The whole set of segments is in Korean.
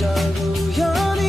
절 우연히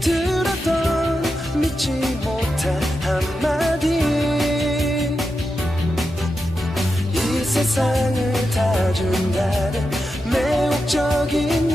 들었던 믿지 못한 한마디. 이 세상을 다 준다는 매혹적인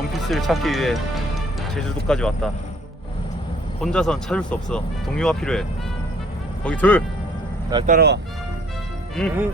원피스를 찾기 위해 제주도까지 왔다. 혼자선 찾을 수 없어. 동료가 필요해. 거기 둘! 날 따라와. 응.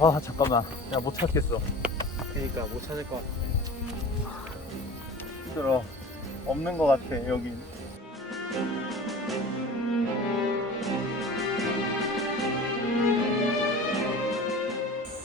아 잠깐만 야 못 찾겠어 그러니까 못 찾을 것 같아. 힘들어 없는 것 같아 여기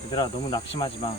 얘들아 너무 낙심하지 마.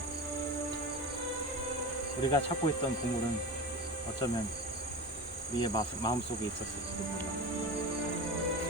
우리가 찾고 있던 보물은 어쩌면 우리의 마, 마음속에 있었을지도 몰라.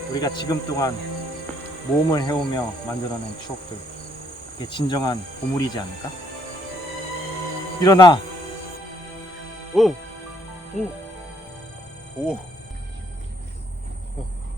우리가 지금 동안 모험을 해오며 만들어낸 추억들 그게 진정한 보물이지 않을까? 일어나! 오! 오! 오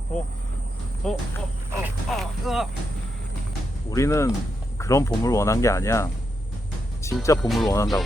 어! 우리는 그런 보물 원한 게 아니야 진짜 보물 원한다고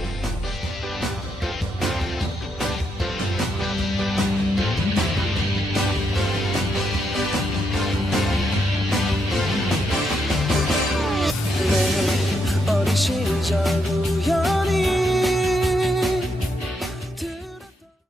내 어린 시절